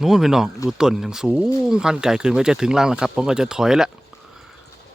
นู้นพี่น้องดูต้นอย่างสูงพันไก่ขึ้นไว้จะถึงรังแล้วครับ ผมก็จะถอยแล้ว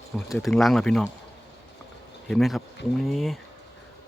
โอ้จะถึงรังแล้วพี่น้อง เห็นไหมครับตรงนี้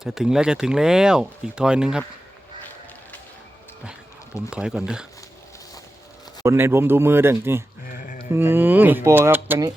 จะถึงแล้วจะถึงแล้วอีกทอยหนึงครับไปผมถอยก่อนเด้อคนในผมดูมือเด้อนี่อืมนี่โปรครับวันนี้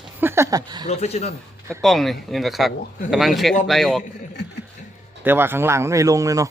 โปรเฟชชั่นอลถ้ากล้องนี่ยังกระคักกำลังเช็ดไล่ออก แต่ว่าข้างล่างมันไม่ลงเลยเนาะ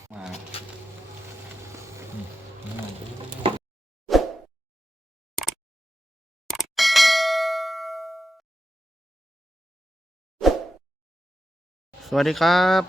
สวัสดีครับ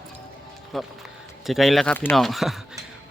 ครับเจอกันอีกแล้วครับพี่น้อง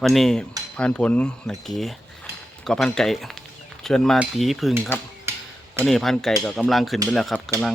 วันนี้พานผลหนักกีก็พันไก่เชิญมาตีพึ่งครับ ตอนนี้พันไก่ก็กำลังขึ้นไปแล้วครับกำลัง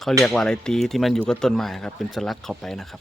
เขาเรียกว่าอะไรตีที่มันอยู่กับต้นไม้ครับ เป็นสลักเข้าไปนะครับ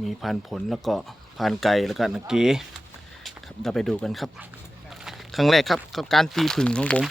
มีพันผลแล้วก็พันไก่แล้วก็หนักกีครับเราไปดูกันครับ ครั้งแรกครับกับการตีผึ่งของผม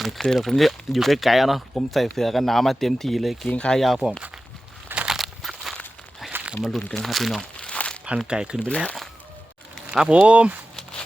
ไม่เคยหรอกผมจะอยู่ไกลๆเอาเนาะผมใส่เสื้อกันหนาวมาเต็มทีเลยเกงขายาวผมเรามาลุ้นกันครับพี่น้อง พันไก่ขึ้นไปแล้ว ครับผม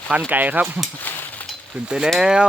พันไก่ครับ ขึ้นไปแล้ว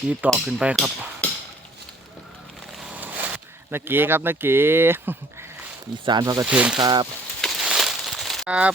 ตีต่อขึ้นไปครับนักเก๋ครับนักเก๋อีสานพากระเทินครับ ครับ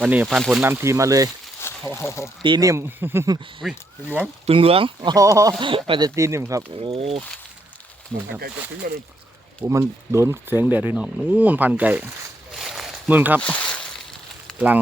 วันนี้พันผลนำทีมมาเลย ตีนิ่มอุ้ยถึงหลวงตึงเหลืองอ๋อมันจะตีนิ่มครับ โอ้นู่นครับไก่จะถึงแล้วเลยโอ้มันโดนแสงแดดด้วยน้องนู่นพันไก่นู่นครับหลัง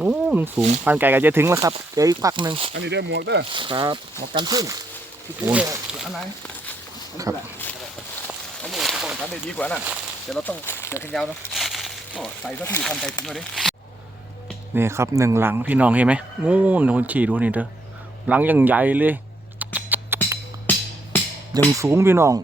นู่นสูงพันไก่ก็จะถึงแล้วครับเดี๋ยวอีกพักหนึ่งอันนี้ได้หมวกเด้อครับหมวกกันพึ่งโอ้ยอันไหนครับอันนี้ป้องกันได้ดีกว่าน่ะเดี๋ยวเราต้องเจอกันยาวเนาะก็ใส่สักทีพันไก่ทิ้งมาดิ นี่ครับหนึ่งหลังพี่น้องเห็นไหมนู่นเดี๋ยวคนขี่ดูนี่เด้อหลังยังใหญ่เลยยังสูงพี่น้อง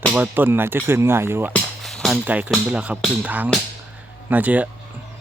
แต่ว่าต้นน่าจะขึ้นง่ายอยู่อะพันไก่ขึ้นไปแล้วครับครึ่งทางแล้วน่าจะ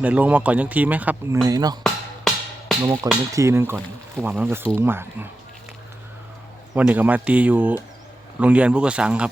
ได้ลงมาก่อนยักทีไหมครับเหนื่อยเนาะลงมาก่อนยักทีหนึงก่อนเพราะว่ามันก็สูงมาก วันนี้ก็มาตีอยู่โรงเรียนพุกกระสังครับ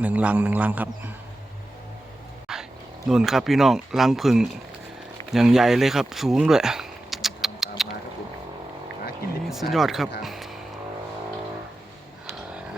หนึ่งลังหนึ่งลังครับ นู่นครับพี่น้องลังผึ่งอย่างใหญ่เลยครับ สูงด้วยตามมาครับผมหากินได้สุดยอดครับ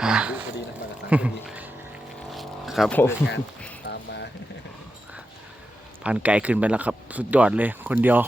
อ่าพอดีนะมาสังพอดีครับผมเลิกงานตามมาพันไก่ขึ้นไปแล้วครับ สุดยอดเลยคนเดียว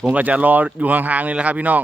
ผมก็จะรออยู่ห่างๆนี่แหละครับพี่น้อง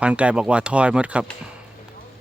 พันไก่บอกว่าทอยหมดครับ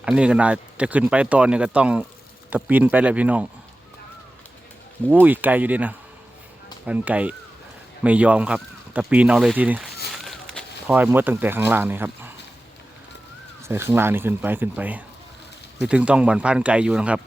อันนี้ก็น่าจะขึ้นไปตอนนี้ก็ต้องตะปีนไปเลยพี่น้อง อู้ยไกลอยู่ดีนะพันไก่ไม่ยอมครับตะปีนเอาเลยทีนี้ทอยมดตั้งแต่ข้างล่างนี่ครับ ใส่ข้างล่างนี่ขึ้นไปขึ้นไป ไปถึงต้องบ่อนพันไก่อยู่นะครับ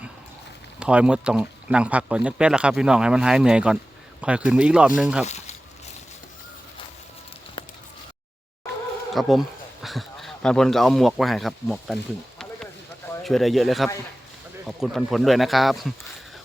ทอยมดต้องนั่งพักก่อนยักแป๊ดแล้วครับพี่น้องให้มันหายเหนื่อยก่อนค่อยขึ้นไปอีกรอบนึงครับ ครับผมปันผลก็เอาหมวกไว้ให้ครับ หมวกกันพึ่งช่วยได้เยอะเลยครับ ขอบคุณปันผลด้วยนะครับ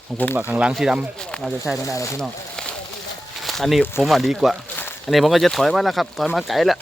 ของผมกับข้างหลังสีดำเราจะใช้ไม่ได้แล้วพี่น้องอันนี้ผมว่าดีกว่า อันนี้ผมก็จะถอยมาแล้วครับ ถอยมาไกลแล้ว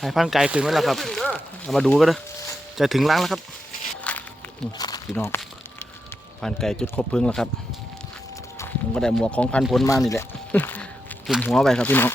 ให้พันไกลขึ้นมาแล้วครับเรามาดูกันเลยจะถึงล้างแล้วครับพี่น้องพันไก่จุดครบพลิงแล้วครับผมก็ได้หมวกของพันผลมานี่แหละจุ่มหัวไปครับพี่น้อง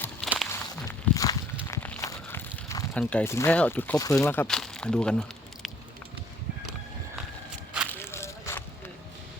พันไก่ถึงแล้วจุดครบเพลิงแล้วครับมาดูกันเนอะ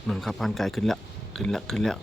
นุนครับพันไก่ขึ้นแล้วขึ้นแล้วขึ้นแล้ว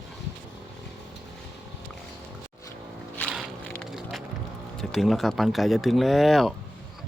จะถึงแล้วครับพันไก่จะถึงแล้ว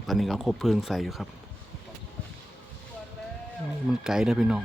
ตอนนี้ก็ครบเพลิงใส่อยู่ครับ มันไก่นะพี่น้อง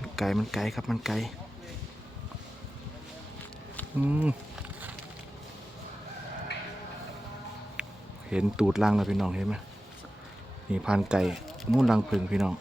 มันไก่มันไก่ครับมันไก่เห็นตูดล่างแล้วพี่น้องเห็นไหมนี่พานไก่นู่นรังผึ่งพี่น้อง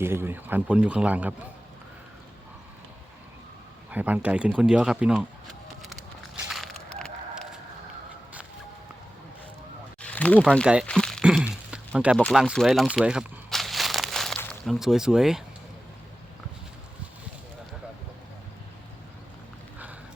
กกีก็อยู่นี่พันผลอยู่ข้างล่างครับ ให้พันไก่ขึ้นคนเดียวครับพี่น้องโอ้พันไก่พันไก่บอกลังสวยลังสวยครับลังสวยสวย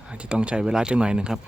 อาจจะต้องใช้เวลาจังหน่อยหนึ่งครับ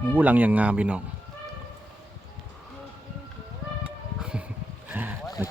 อู้ลังอย่างงามพี่น้อง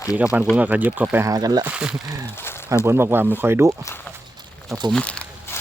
กีกับพันผลก็กระยึบเข้าไปหากันละพันผลบอกว่าไม่ค่อยดุครับผม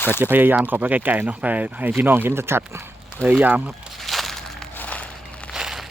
ก็จะพยายามเข้าไปไกลๆเนาะไปให้พี่น้องเห็นชัดๆพยายามครับ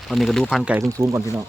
ตอนนี้ก็ดูพันไก่สูงๆก่อนพี่น้อง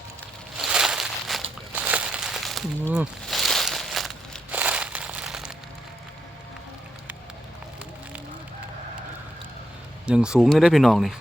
ยังสูงเลยได้พี่น้องนี่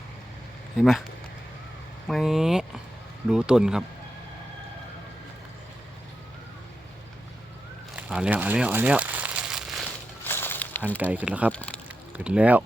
เห็นไหมไม่ดูต้นครับ เอาแล้วเอาแล้วเอาแล้วพันไก่ขึ้นแล้วครับ ขึ้นแล้ว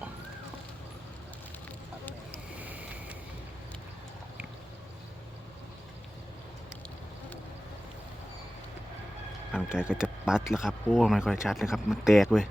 ร่างกายก็จะปัดแล้วครับ โอ้ไม่ค่อยชัดเลยครับ มันแตกเว้ย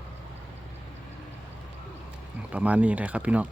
ประมาณนี้เลยครับพี่น้อง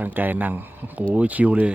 ร่างกายนั่งโอ้ยชิวเลย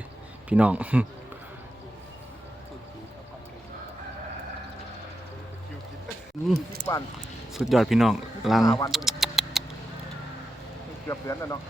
พี่น้องสิบวันสุดยอดพี่น้องลังห้าวันพวกนี้เกือบเดือนแล้วเนาะ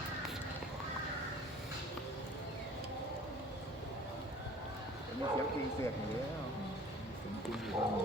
มีเสียงปิงเสียงอยู่แล้ว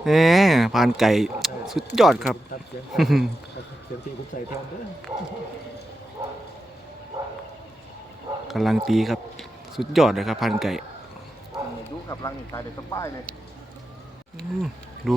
เอ๊พานไก่ สุดยอดครับครับเสียงเสียงที่ผมใส่แทนเด้อ กำลังตีครับ สุดยอดเลยครับพันไก่ดูขับรังนี่ตายเด็กสบายเลยอืมดู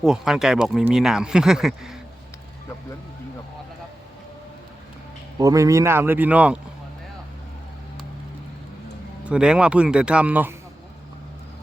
โอ้พันไก่บอกไม่มีน้เกือบเดือนจริงๆครับำโอ้ไม่มีน้ำเลยพี่น้องแสดงว่าเพึ่งแต่ทำเนาะ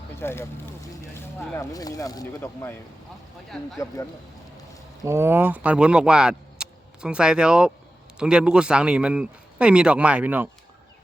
ไม่ใช่ครับมีน้ำหรือไม่มีน้ำขึ้นอยู่กับดอกไม้เกือบเดือนโอ้พันผลบอกว่าสงสัยแถวโรงเรียนบุกุสังนี่มัน ไม่มีดอกไม้พี่น้อง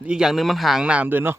อีกอย่างหนึ่งมันห่างน้ำด้วยเนาะ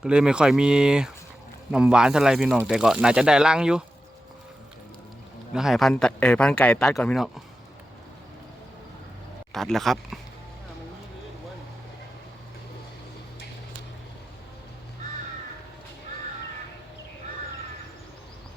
ก็เลยไม่ค่อยมีน้ำหวานเท่าไรพี่น้อง แต่ก็น่าจะได้ร่างอยู่แล้วให้พันตัดเออพันไก่ตัดก่อนพี่น้อง ตัดแล้วครับ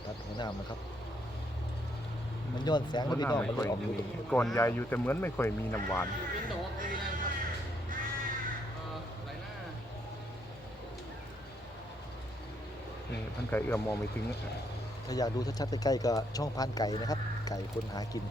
ตัดหัวหน้ามันครับ มันย้อนแสงแล้วพี่น้องมันเลยออกอยู่ตรงนี้ก่อนใหญ่อยู่แต่เหมือนไม่ค่อยมีน้ำหวานนี่พันไก่เอื้อมมองไม่ถึงอะถ้าอยากดูชัดๆใกล้ๆก็ช่องพานไก่นะครับ ไก่คนหากิน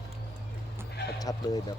ชัดๆเลยแบบ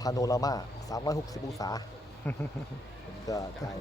พาโนรามา360 องศา ผมก็ถ่าย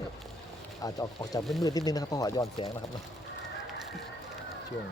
อาจจะออกออกจากมืดๆนิดนึงนะครับเพราะว่าย้อนแสงนะครับเนาะช่วง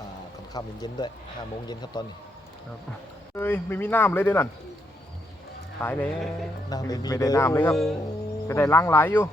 อ่าค่ำๆเย็นๆด้วย5โมงเย็นครับตอนนี้เอ้ยไม่มีน้ำเลยเด้อนั่นตายแล้วน้ำไม่มีไม่ได้น้ำเลยครับโอ้จะได้ล้างหลายอยู่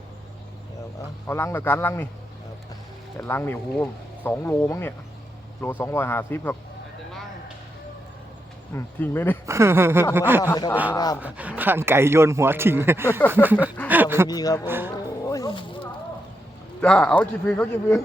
เอาเอาเอาล้างแล้วกันล้างนี่ครับแต่ล้างนี่โอ้โหสองโลมั้งเนี่ยโลสองร้อยห้าสิบครับอืมทิ้งเลยนี่หัวน้ำเลยครับวันนี้น้ำพันไก่โยนหัวทิ้งเลยน้ำไม่มีครับโอ้ยจ้าเอากี่พื้นเขากี่พื้น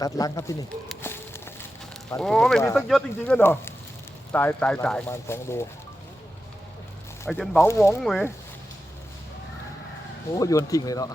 ตัดลังครับที่นี่ปัดโอ้ผมไม่มีว่าสักยศจริงๆกันเหรอตายตายลัตางยประมาณสองโลไอ้เจนเบาหวงเว้ยโอ้โยนทิ้งเลยเนาะ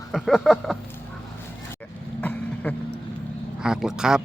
หักแล้วครับ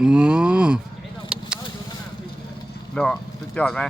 อืมเนาะสุดยอดไหม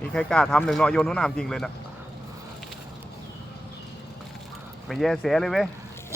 มีใครกล้าทำหนึ่งเนาะโยนทุกน้ำจริงเลยนะไม่แย่เสียเลยเว้ย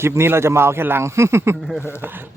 คลิปนี้เราจะมาเอาแค่ลัง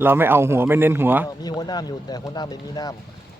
เราไม่เอาหัวไม่เน้นหัว มีหัวน้ำอยู่แต่หัวน้ำไม่มีน้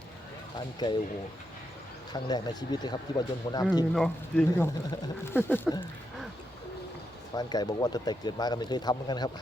ำอันไก่โอ้โหครั้งแรกในชีวิตเลยครับที่ว่าโยนหัวน้ำทิ้งเนาะจริงครับฟานไก่บอกว่าตั้งแต่เกิดมาก็ไม่เคยทำเหมือนกันครับ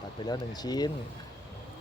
ตัดไปแล้วหนึ่งชิ้น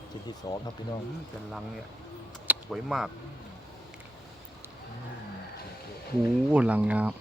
ชิ้นที่สองครับพี่น้องเจนลังเนี่ยสวยมากอืมโอเคโอ้โหลังงาม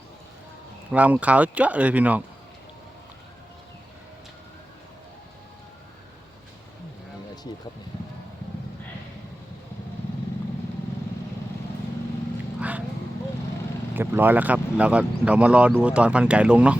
รำขาวจ้ะเลยพี่น้อง อาชีพครับเรียบร้อยแล้วครับแล้วก็เดี๋ยวมารอดูตอนพันไก่ลงเนาะ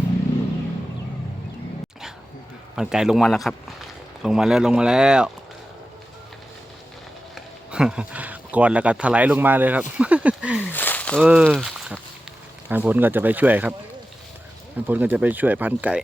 พันไก่ลงมาแล้วครับ ลงมาแล้วลงมาแล้วก่อนแล้วก็ถลายลงมาเลยครับ เออครับพันผลก็จะไปช่วยครับพันผลก็จะไปช่วยพันไก่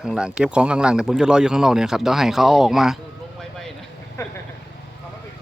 ข้างหลังเก็บของข้างหลังแต่ผมจะรออยู่ข้างนอกเนี่ยครับเดี๋ยวให้เขาเอาออกมา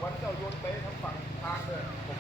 วันเจ้าโยนไปทางฝั่งทางเลยผม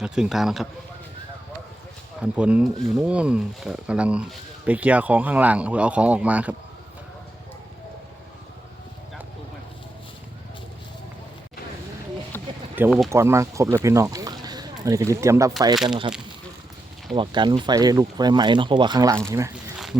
น่ะ ซึ่งทางแล้วครับพันผลอยู่นู่นก็กำลังไปเกียร์ของข้างหลังเพื่อเอาของออกมาครับเตรียมอุปกรณ์มาครบเลยพี่น้องอันนี้ก็จะเตรียมดับไฟกันนะครับเพราะว่าการไฟลุกไฟไหม้เนาะเพราะว่าข้างหลังเห็นไหม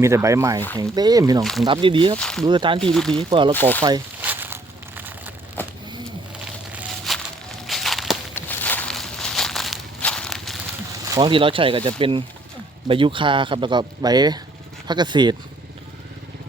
มีแต่ใบใหม่แห่งเต็มพี่น้องดับดีๆครับดูสถานที่ดีๆเพราะว่าเราก่อไฟ ของที่เราใช้ก็จะเป็นใบยูคาครับแล้วก็ใบพักเกษตร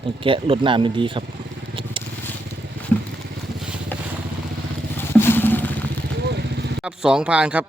ต้องแกะรดน้ำดีๆครับครับสองพานครับ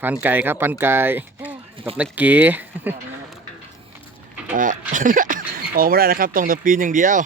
พันไก่ครับพันไก่กับนักเก๋อะออกไม่ได้นะครับต้องตะปีนอย่างเดียว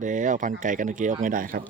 แล้วพันไก่กับนักเก๋ออกไม่ได้ครับ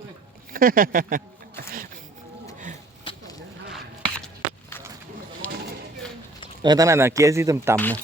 ออตั้งนั้นน่ะเกียร์ที่ต่ำๆนะ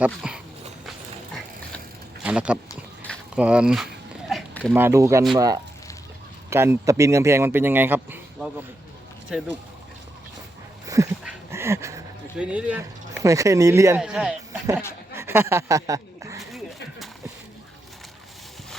ครับเอาละครับ ก่อนจะมาดูกันว่า การตะปีนกำแพงมันเป็นยังไงครับ เราก็ใช้ลูกเคยนี้เรียนไม่เคยหนีเรียน ใช่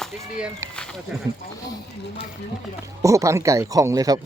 เด็กเรียน โอ้พันไก่ของเลยครับ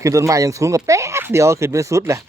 ขึ้นต้นไม้อย่างสูงกับแป๊บเดียวขึ้นไปสุดแหละ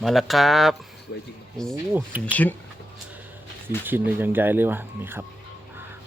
มาแล้วครับสวยจริงโอ้สี่ชิ้นสีชิ้นเลยอย่างใหญ่เลยว่ะนี่ครับ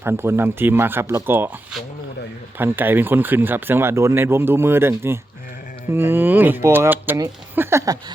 พันผลนำทีมมาครับ แล้วก็สองรูได้อยู่ครับพันไก่เป็นคนขึ้นครับแสดงว่าโดนในรวมดูมือเด้งนี่อืมนี่โปรครับตัวนี้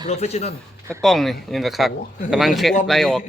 โปรเฟชชั่นอลถ้ากล้องนี่ยังกระคักกำลังแคะไล่ออก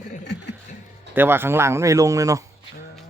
แต่ว่าข้างล่างมันไม่ลงเลยเนาะ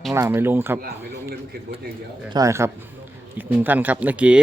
ข้างล่างไม่ลงครับใช่ครับ อีกหนึ่งท่านครับนักเก๋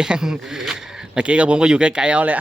นักเก๋กับผมก็อยู่ใกล้ๆเอาแหละ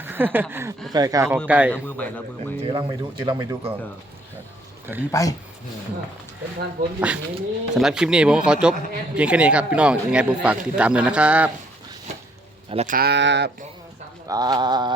ไม่ค่อยกล้าเข้าใกล้ มือใหม่แล้วมือใหม่เจรังไม่ดูเจรังไม่ดูก็ก็ดีไปสำหรับคลิปนี้ผมขอจบเพียงแค่นี้ครับ พี่น้อง ยังไงผมฝากติดตามหน่อยนะครับเอาละครับบา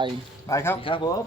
ย ไปครับ ครับผม